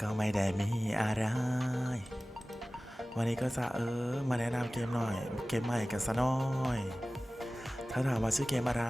ก็ไม่ได้มีอะไร วันนี้ก็จะเออ มาแนะนำเกมหน่อย เกมใหม่กันซะหน่อย ถ้าถามว่าชื่อเกมอะไร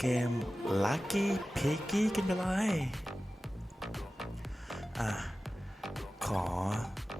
เกม Lucky Piggy กันไปเลย อะ ขอ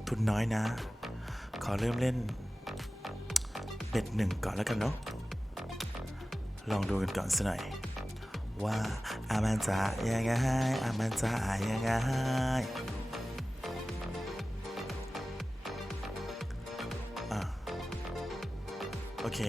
ทุนน้อยนะ ขอเริ่มเล่น เบ็ดหนึ่งก่อนแล้วกันเนาะลองดูกันก่อนสักหน่อยว่า อามันจะยังไงอามันจะยังไงอะโอเค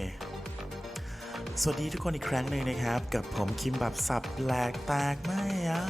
สวัสดีทุกคนอีกครั้งหนึ่งนะครับ กับผมคิมแบบสับแหลกแตกไม่ยา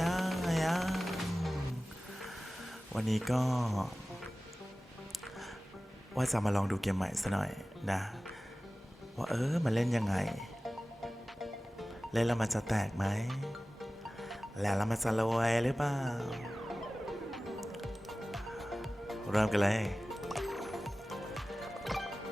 ยายาวันนี้ก็ ว่าจะมาลองดูเกมใหม่ซะหน่อยนะ ว่าเออมันเล่นยังไง เล่นแล้วมันจะแตกไหม แล้วแล้วมันจะรวยหรือเปล่า เริ่มกันเลย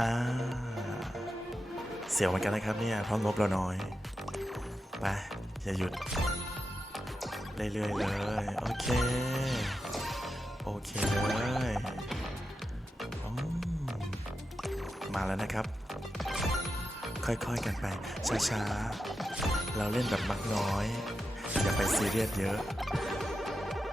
อ่า เสียวเหมือนกันนะครับเนี่ย เพราะงบเราน้อย ไป อย่าหยุด เรื่อยๆเลย โอเค โอเคเลยอืมมาแล้วนะครับ ค่อยๆกันไป ช้าๆ เราเล่นแบบมักน้อย อย่าไปซีเรียสเยอะ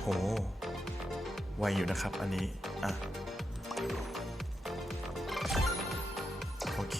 โห ไวอยู่นะครับอันนี้ อะ โอเค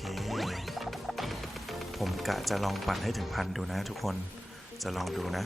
ผมกะจะลองปั่นให้ถึงพันดูนะทุกคนจะลองดูนะ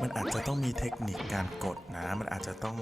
มันอาจจะต้องมีเทคนิคการกดนะ มันอาจจะต้อง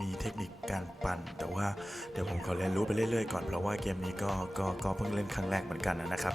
มีเทคนิคการปั่น แต่ว่าเดี๋ยวผมขอเรียนรู้ไปเรื่อยๆก่อนเพราะว่าเกมนี้ก็ก็ก็เพิ่งเล่นครั้งแรกเหมือนกันนะครับ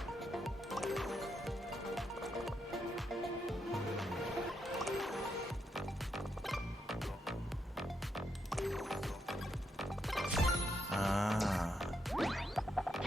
อ่า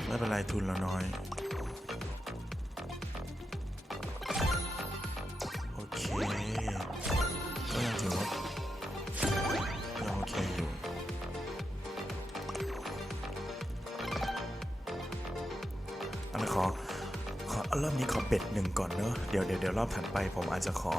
ไม่เป็นไรทุนเราน้อย รอบนี้ขอเบ็ดหนึ่งก่อนเนอะเดี๋ยวเดี๋ยวเดี๋ยวรอบถัดไปผมอาจจะขอ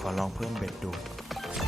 ขอลองเพิ่มเบ็ดดู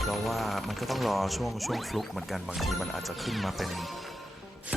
เพราะว่ามันก็ต้องรอช่วงช่วงฟลุกเหมือนกันบางทีมันอาจจะขึ้นมาเป็น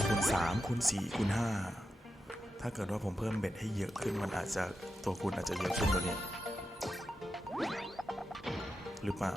คูณ3คูณ4คูณ5ถ้าเกิดว่าผมเพิ่มเบ็ดให้เยอะขึ้นมันอาจจะตัวคูณอาจจะเยอะขึ้นกว่านี้หรือเปล่า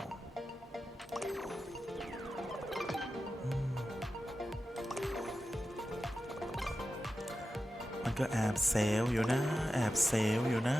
มันก็แอบเซลล์อยู่นะ แอบเซลล์อยู่นะ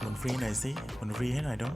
หมุนฟรีหน่อยสิหมุนฟรีให้หน่อยด้วย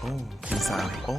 โอ้คูณสามโอ้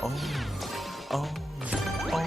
โอ้ โอ้ โอ้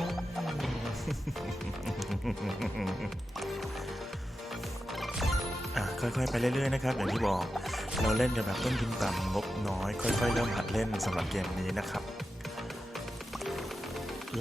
อะค่อยๆ ไปเรื่อย ๆ นะครับ อย่างที่บอก เราเล่นกันแบบต้นทุนต่ำงบน้อย ค่อยๆ เริ่มหัดเล่นสำหรับเกมนี้นะครับ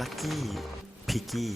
Lucky Piggy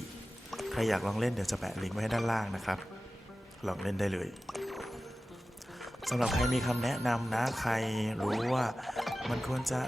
ใครอยากลองเล่นเดี๋ยวจะแปะลิงก์ไว้ให้ด้านล่างนะครับ ลองเล่นได้เลยสำหรับใครมีคำแนะนำนะใครรู้ว่ามันควรจะ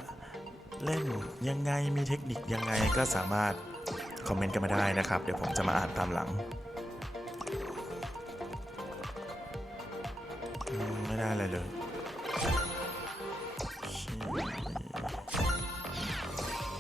เล่นยังไงมีเทคนิคยังไงก็สามารถคอมเมนต์กันมาได้นะครับ เดี๋ยวผมจะมาอ่านตามหลัง ไม่ได้อะไรเลย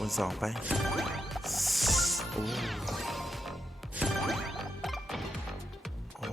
คูณสองไปโอ้โอ้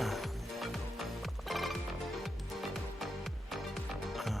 อะอะ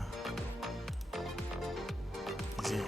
สิ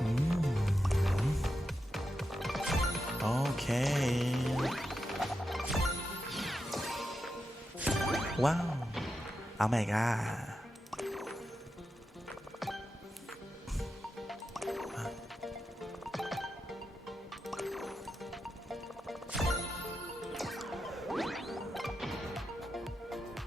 อืมโอเค ว้าวเอาใหม่ค่ะ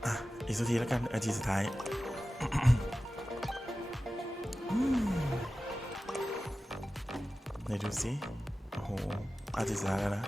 อะอีกสักทีแล้วกันอาทีสุดท้ายไหนดูสิโอ้โหอาทิตย์สุดท้ายแล้วนะ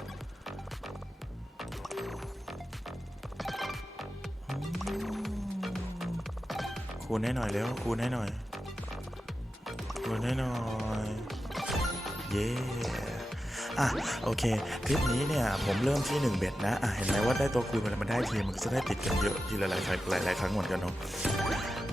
คูณให้หน่อยเร็วคูณให้หน่อย คูณให้หน่อย เย้อะโอเคคลิปนี้เนี่ยผมเริ่มที่1เบ็ดนะอะเห็นไหมว่าได้ตัวคูณมันมันได้ทีมันก็จะได้ติดกันเยอะทีละหลายหลายหลายครั้งเหมือนกันเนาะ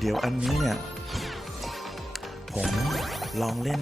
เดี๋ยวอันนี้เนี่ยผมลองเล่น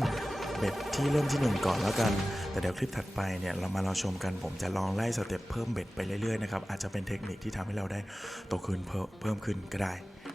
เบ็ดที่เริ่มที่ 1 ก่อนแล้วกัน แต่เดี๋ยวคลิปถัดไปเนี่ยเรามาเราชมกันผมจะลองไล่สเต็ปเพิ่มเบ็ดไปเรื่อยๆนะครับอาจจะเป็นเทคนิคที่ทำให้เราได้โตคืนเพิ่มขึ้นก็ได้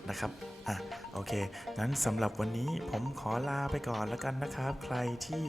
นะครับ่ะโอเค งั้นสำหรับวันนี้ผมขอลาไปก่อนแล้วกันนะครับ ใครที่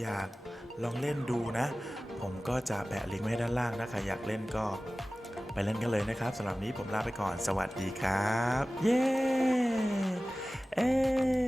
อยากลองเล่นดูนะ ผมก็จะแปะลิงก์ไว้ด้านล่างนะครอยากเล่นก็ไปเล่นกันเลยนะครับสำหรับนี้ผมลาไปก่อน สวัสดีครับ เย้เอ๊